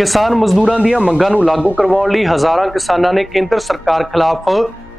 ਕਿਸਾਨ ਮਜ਼ਦੂਰਾਂ ਦੀਆਂ ਮੰਗਾਂ ਨੂੰ ਲਾਗੂ ਕਰਵਾਉਣ ਲਈ ਹਜ਼ਾਰਾਂ ਕਿਸਾਨਾਂ ਨੇ ਕੇਂਦਰ ਸਰਕਾਰ ਖਿਲਾਫ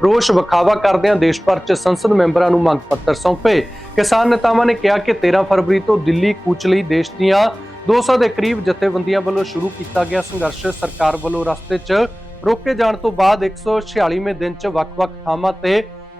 ਰੋਸ ਵਿਖਾਵਾ ਕਰਦਿਆਂ ਦੇਸ਼ ਭਰ 'ਚ ਸੰਸਦ ਮੈਂਬਰਾਂ ਨੂੰ ਮੰਗ ਪੱਤਰ ਸੌਂਪੇ। ਕਿਸਾਨ ਨੇਤਾਵਾਂ ਨੇ ਕਿਹਾ ਕਿ 13 ਫਰਵਰੀ ਤੋਂ ਦਿੱਲੀ ਕੂਚ ਲਈ ਦੇਸ਼ ਦੀਆਂ 200 ਦੇ ਕਰੀਬ ਜਥੇਬੰਦੀਆਂ ਵੱਲੋਂ ਸ਼ੁਰੂ ਕੀਤਾ ਗਿਆ ਸੰਘਰਸ਼। ਸਰਕਾਰ ਵੱਲੋਂ ਰਸਤੇ 'ਚ ਰੋਕੇ ਜਾਣ ਤੋਂ ਬਾਅਦ 146ਵੇਂ ਦਿਨ 'ਚ ਵੱਖ-ਵੱਖ ਥਾਵਾਂ ਤੇ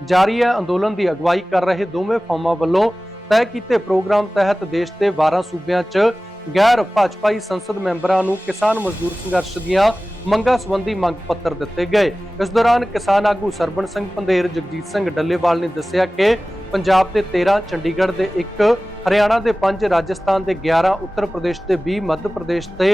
ਜਾਰੀ ਹੈ ਅੰਦੋਲਨ ਦੀ ਅਗਵਾਈ ਕਰ ਰਹੇ ਦੋਵੇਂ ਫੌਮਾਂ ਵੱਲੋਂ ਤੈਅ ਕੀਤੇ ਪ੍ਰੋਗਰਾਮ ਤਹਿਤ ਦੇਸ਼ ਦੇ 12 ਸੂਬਿਆਂ 'ਚ ਗੈਰ ਭਾਜਪਾਈ ਸੰਸਦ ਮੈਂਬਰਾਂ ਨੂੰ ਕਿਸਾਨ ਮਜ਼ਦੂਰ ਸੰਘਰਸ਼ ਦੀਆਂ ਮੰਗਾਂ ਸੰਬੰਧੀ ਮੰਗ ਪੱਤਰ ਦਿੱਤੇ ਗਏ। ਇਸ ਦੌਰਾਨ ਕਿਸਾਨ ਆਗੂ ਸਰਬਣ ਸਿੰਘ ਪੰਧੇਰ, ਜਗਜੀਤ ਸਿੰਘ ਡੱਲੇਵਾਲ ਨੇ ਦੱਸਿਆ ਕਿ ਪੰਜਾਬ ਦੇ 13 ਚੰਡੀਗੜ੍ਹ ਦੇ 1 ਹਰਿਆਣਾ ਦੇ 5 ਰਾਜਸਥਾਨ ਦੇ 11 ਉੱਤਰ ਪ੍ਰਦੇਸ਼ ਦੇ 20 ਮੱਧ ਪ੍ਰਦੇਸ਼ ਦੇ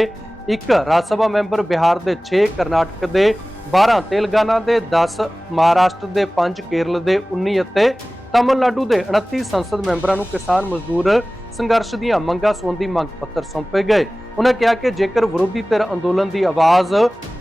1 ਰਾਜ ਸਭਾ ਮੈਂਬਰ ਬਿਹਾਰ ਦੇ 6 ਕਰਨਾਟਕ ਦੇ 12 ਤੇਲੰਗਾਨਾ ਦੇ 10 ਮਹਾਰਾਸ਼ਟਰ ਦੇ 5 ਕੇਰਲ ਦੇ 19 ਅਤੇ ਤਮਿਲਨਾਡੂ ਦੇ 29 ਸੰਸਦ ਮੈਂਬਰਾਂ ਨੂੰ ਕਿਸਾਨ ਮਜ਼ਦੂਰ ਸੰਘਰਸ਼ ਦੀਆਂ ਮੰਗਾਂ ਸੰਬੰਧੀ ਮੰਗ ਪੱਤਰ ਸੌਂਪੇ ਗਏ। ਉਹਨਾਂ ਕਿਹਾ ਕਿ ਜੇਕਰ ਵਿਰੋਧੀ ਧਿਰ ਅੰਦੋਲਨ ਦੀ ਆਵਾਜ਼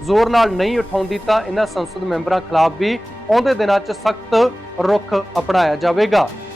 ਜ਼ੋਰ ਨਾਲ ਨਹੀਂ ਉਠਾਉਂਦੀ ਤਾਂ ਇਹਨਾਂ ਸੰਸਦ ਮੈਂਬਰਾਂ ਖਿਲਾਫ ਵੀ ਆਉਂਦੇ ਦਿਨਾਂ 'ਚ ਸਖਤ ਰੁਖ ਅਪਣਾਇਆ ਜਾਵੇਗਾ।